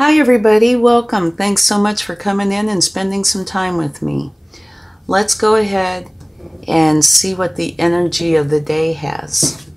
Hi, everybody. Welcome. Thanks so much for coming in and spending some time with me. Let's go ahead and see what the energy of the day has.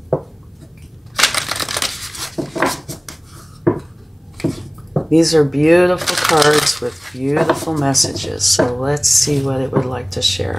These are beautiful cards with beautiful messages. So let's see what it would like to share.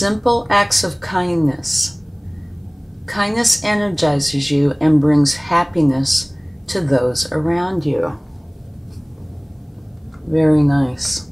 Simple acts of kindness. Kindness energizes you and brings happiness to those around you. Very nice.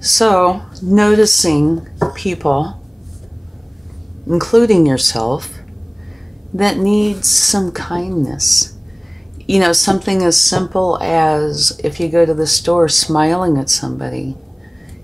So, noticing people, including yourself, that needs some kindness. You know, something as simple as if you go to the store smiling at somebody,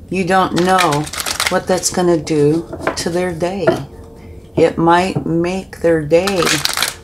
you don't know what that's going to do to their day. It might make their day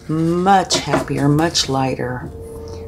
much happier, much lighter.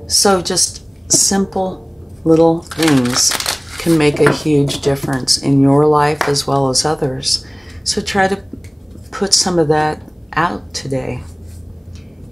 So, just simple little things can make a huge difference in your life as well as others. So, try to put some of that out today.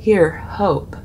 Here, hope.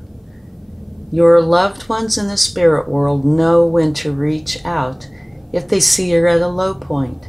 Your loved ones in the spirit world know when to reach out if they see you're at a low point.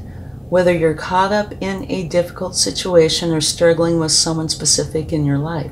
Whether you're caught up in a difficult situation or struggling with someone specific in your life,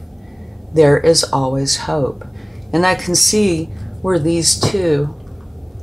there is always hope. And I can see where these two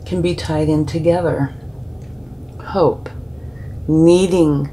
can be tied in together. Hope, needing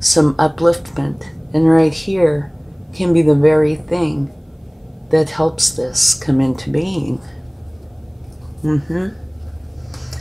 some upliftment, and right here can be the very thing that helps this come into being. Mm-hmm.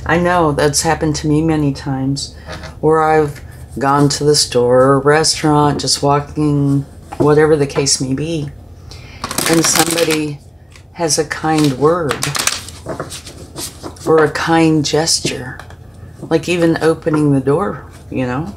I know that's happened to me many times where I've gone to the store or restaurant, just walking, whatever the case may be, and somebody has a kind word or a kind gesture, like even opening the door, you know.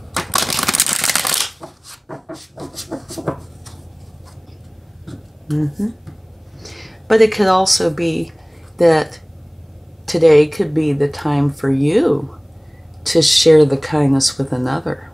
Mm-hmm. But it could also be that today could be the time for you to share the kindness with another.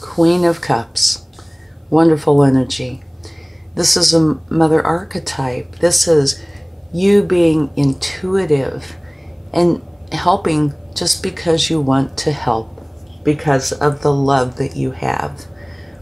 Queen of Cups, wonderful energy. This is a mother archetype. This is you being intuitive and helping just because you want to help, because of the love that you have,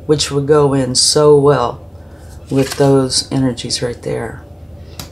which would go in so well with those energies right there.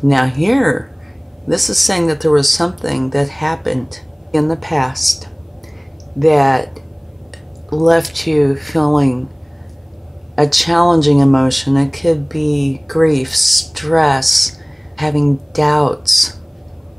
Now, here, this is saying that there was something that happened in the past that left you feeling a challenging emotion. It could be grief, stress, having doubts.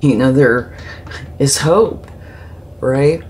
You know, there is hope, right?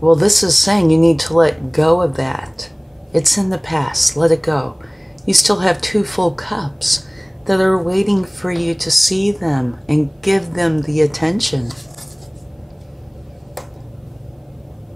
Well, this is saying you need to let go of that. It's in the past. Let it go. You still have two full cups that are waiting for you to see them and give them the attention.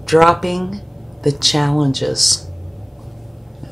Dropping the challenges.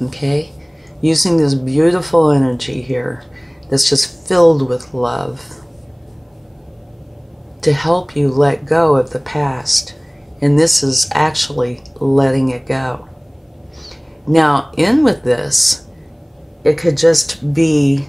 Okay? Using this beautiful energy here that's just filled with love to help you let go of the past. And this is actually letting it go. Now, in with this, it could just be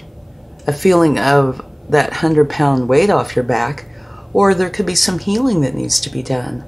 a feeling of that 100 pound weight off your back, or there could be some healing that needs to be done.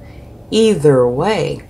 Either way,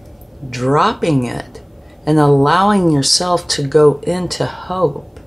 dropping it and allowing yourself to go into hope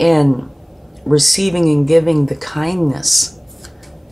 and receiving and giving the kindness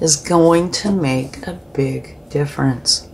is going to make a big difference.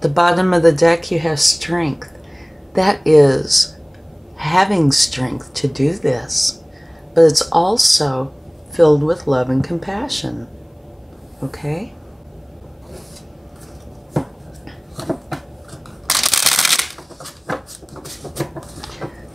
The bottom of the deck, you have strength. That is having strength to do this but it's also filled with love and compassion. Okay?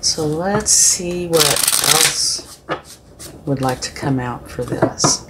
So let's see what else would like to come out for this.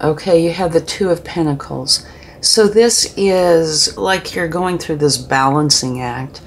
Okay, you have the Two of Pentacles. So this is like you're going through this balancing act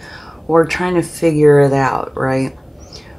or trying to figure it out, right?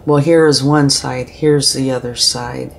well, here is one side, here's the other side.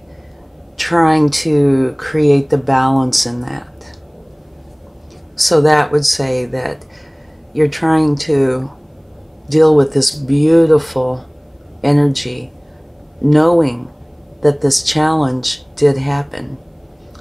Trying to create the balance in that. So that would say that you're trying to deal with this beautiful energy, knowing that this challenge did happen,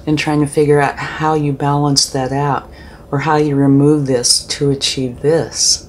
and trying to figure out how you balance that out or how you remove this to achieve this.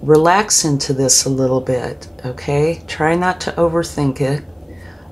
Relax into this a little bit, okay? Try not to overthink it.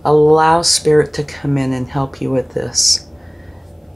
Allow Spirit to come in and help you with this,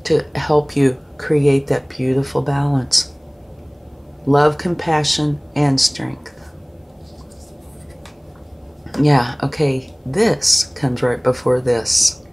to help you create that beautiful balance. Love, compassion, and strength. Yeah, okay, this comes right before this.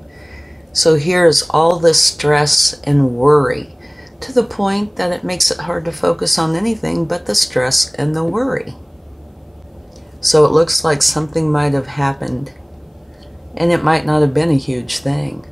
So here's all this stress and worry to the point that it makes it hard to focus on anything but the stress and the worry. So it looks like something might have happened, and it might not have been a huge thing,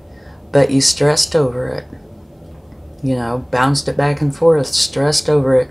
but you stressed over it. You know, bounced it back and forth, stressed over it,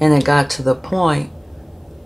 and it got to the point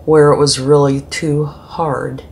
where it was really too hard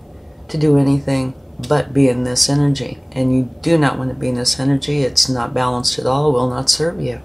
to do anything but be in this energy. And you do not want to be in this energy. It's not balanced at all, will not serve you.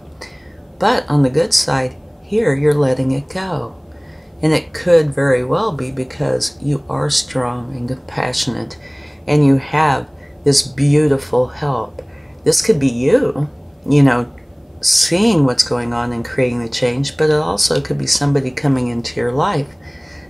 But on the good side, here you're letting it go. And it could very well be because you are strong and compassionate and you have this beautiful help. This could be you, you know, seeing what's going on and creating the change, but it also could be somebody coming into your life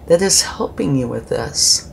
that is helping you with this.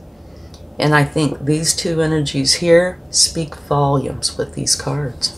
And I think these two energies here speak volumes with these cards.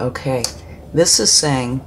Okay, this is saying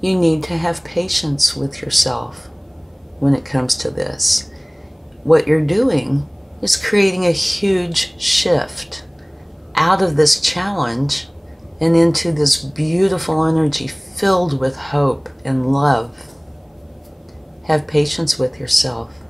you need to have patience with yourself when it comes to this. What you're doing is creating a huge shift out of this challenge and into this beautiful energy filled with hope and love. Have patience with yourself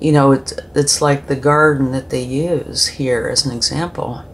you know, it's, it's like the garden that they use here as an example.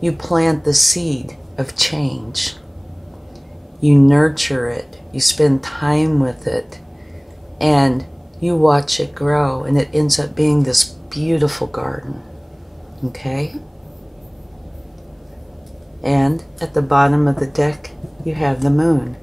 You plant the seed of change, you nurture it, you spend time with it, and you watch it grow, and it ends up being this beautiful garden. Okay? And at the bottom of the deck, you have the moon.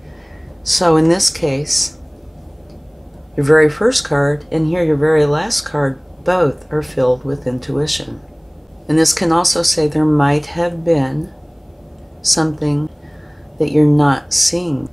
So in this case, your very first card and here your very last card both are filled with intuition. And this can also say there might have been something that you're not seeing.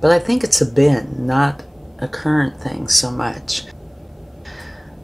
But I think it's a been, not a current thing so much.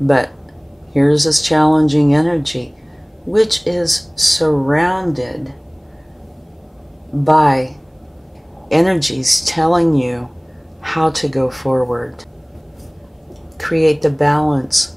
But here's this challenging energy, which is surrounded by energies telling you how to go forward create the balance.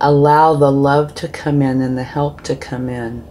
Allow the love to come in and the help to come in.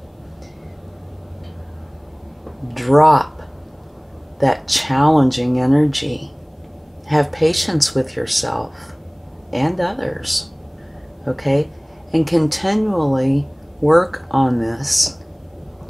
Drop that challenging energy. Have patience with yourself and others. Okay? And continually work on this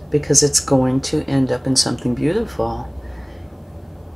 because it's going to end up in something beautiful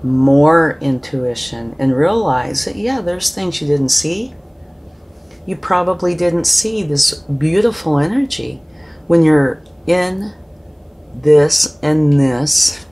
more intuition and realize that yeah there's things you didn't see you probably didn't see this beautiful energy when you're in this and this.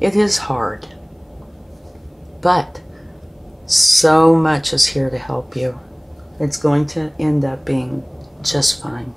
It is hard, but so much is here to help you. It's going to end up being just fine.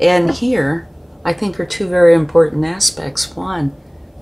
And here, I think are two very important aspects. One,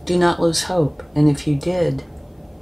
do not lose hope. And if you did,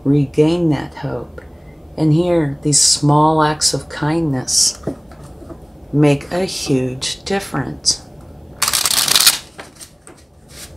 regain that hope. And here, these small acts of kindness make a huge difference.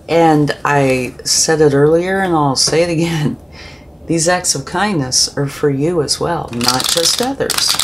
And I said it earlier and I'll say it again. These acts of kindness are for you as well, not just others.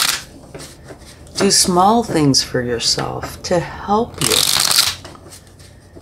Do small things for yourself to help you.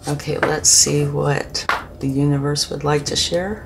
Okay, let's see what the universe would like to share.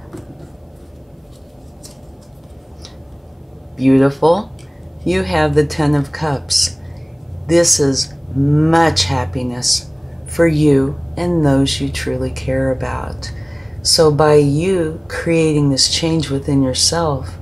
Beautiful. You have the Ten of Cups. This is much happiness for you and those you truly care about. So, by you creating this change within yourself,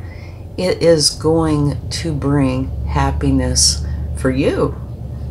it is going to bring happiness for you,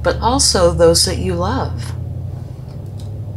but also those that you love,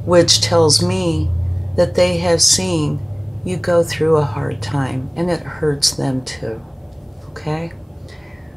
which tells me that they have seen you go through a hard time and it hurts them too. Okay?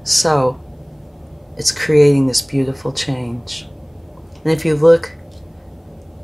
So, it's creating this beautiful change. And if you look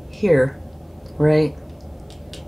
here, right,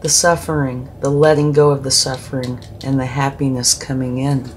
the suffering, the letting go of the suffering, and the happiness coming in.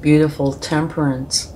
Beautiful temperance,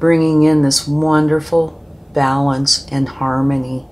bringing in this wonderful balance and harmony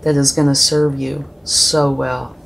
that is going to serve you so well,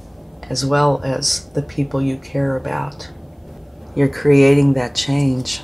as well as the people you care about. You're creating that change.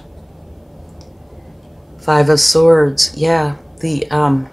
Five of Swords, yeah, the um,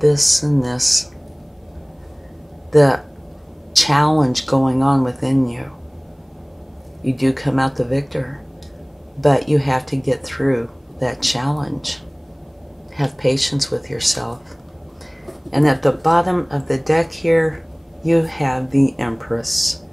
this and this, the challenge going on within you. You do come out the victor, but you have to get through that challenge. Have patience with yourself. And at the bottom of the deck here, you have the Empress.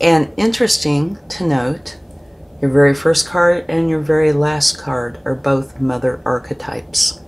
And interesting to note, your very first card and your very last card are both mother archetypes.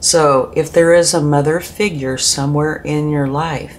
So if there is a mother figure somewhere in your life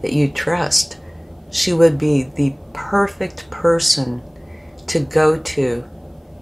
that you trust, she would be the perfect person to go to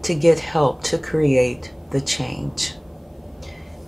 to get help to create the change.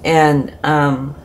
And um,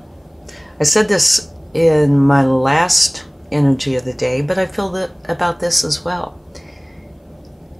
I said this in my last energy of the day, but I feel that about this as well.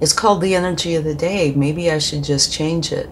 It's called the energy of the day. Maybe I should just change it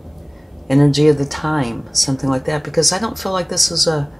energy of the time, something like that, because I don't feel like this is a,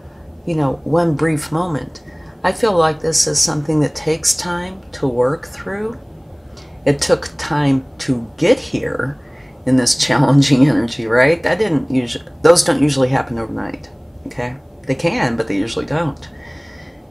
you know, one brief moment. I feel like this is something that takes time to work through. It took time to get here in this challenging energy, right? That didn't usually, those don't usually happen overnight, okay? They can, but they usually don't.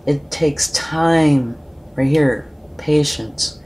It takes time, right here, patience.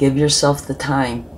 Give yourself the time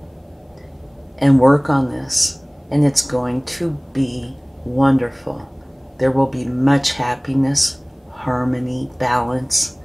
and work on this and it's going to be wonderful. There will be much happiness, harmony, balance,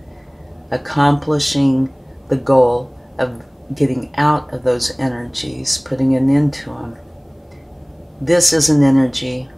accomplishing the goal of getting out of those energies, putting an end to them. This is an energy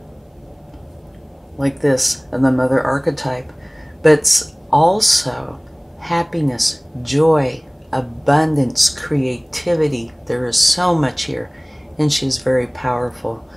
like this of the mother archetype, but it's also happiness, joy, abundance, creativity. There is so much here and she's very powerful.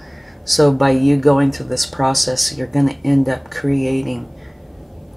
So by you going through this process, you're going to end up creating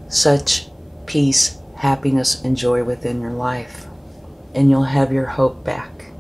such peace, happiness, and joy within your life. And you'll have your hope back.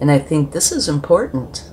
And I think this is important.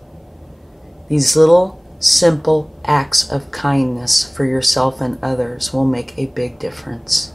These little simple acts of kindness for yourself and others will make a big difference.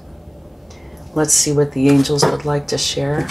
Let's see what the angels would like to share.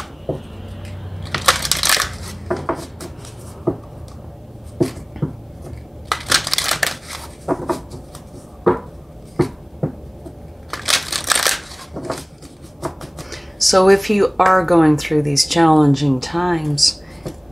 So if you are going through these challenging times,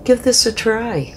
give this a try.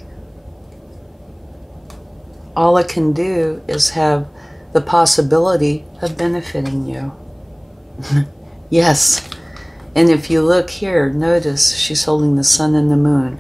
All it can do is have the possibility of benefiting you. yes. And if you look here, notice she's holding the sun and the moon.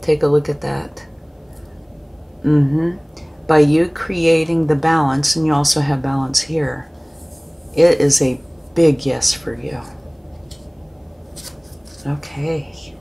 Take a look at that. Mm-hmm. By you creating the balance, and you also have balance here, it is a big yes for you. Okay.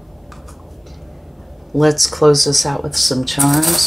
Let's close this out with some charms.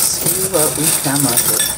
See what we come up with.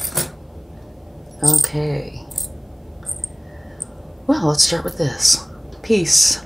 Okay. Well, let's start with this. Peace.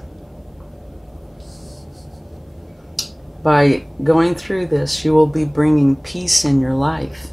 By going through this, you will be bringing peace in your life.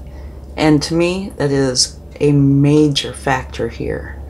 And to me, that is a major factor here.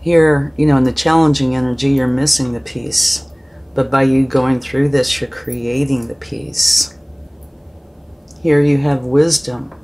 Here, you know, in the challenging energy, you're missing the peace. But by you going through this, you're creating the peace. Here you have wisdom.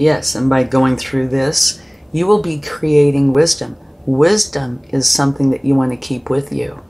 Yes, and by going through this, you will be creating wisdom. Wisdom is something that you want to keep with you.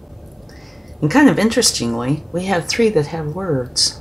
And kind of interestingly, we have three that have words.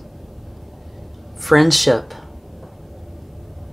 Friendship.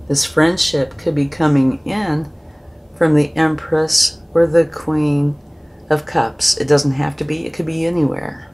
This friendship could be coming in from the Empress or the Queen of Cups. It doesn't have to be, it could be anywhere.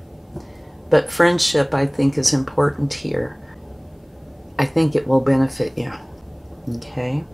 But friendship, I think, is important here. I think it will benefit you. Okay?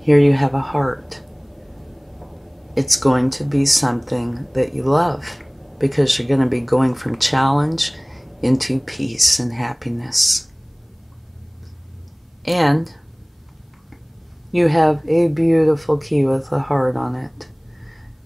Here you have a heart. It's going to be something that you love because you're going to be going from challenge into peace and happiness. And you have a beautiful key with a heart on it.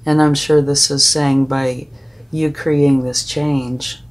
And I'm sure this is saying by you creating this change,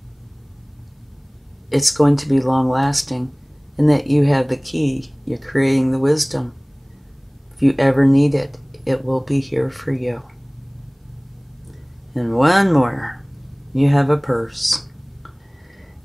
it's going to be long lasting and that you have the key. You're creating the wisdom. If you ever need it, it will be here for you. And one more. You have a purse.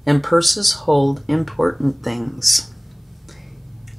And purses hold important things.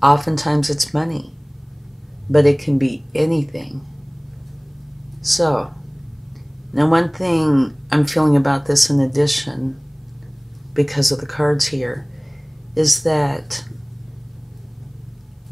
Oftentimes it's money, but it can be anything. So, now one thing I'm feeling about this in addition, because of the cards here, is that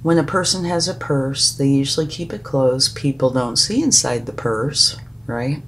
when a person has a purse, they usually keep it closed. People don't see inside the purse, right?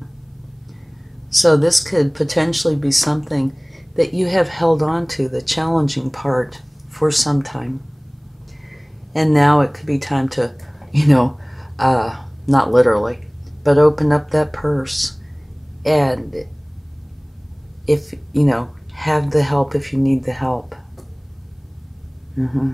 So this could potentially be something that you have held on to, the challenging part, for some time. And now it could be time to, you know, uh, not literally, but open up that purse and if, you know, have the help if you need the help. Mm-hmm.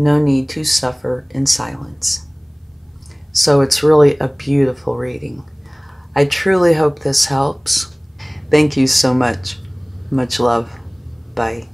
No need to suffer in silence. So it's really a beautiful reading. I truly hope this helps. Thank you so much. Much love. Bye.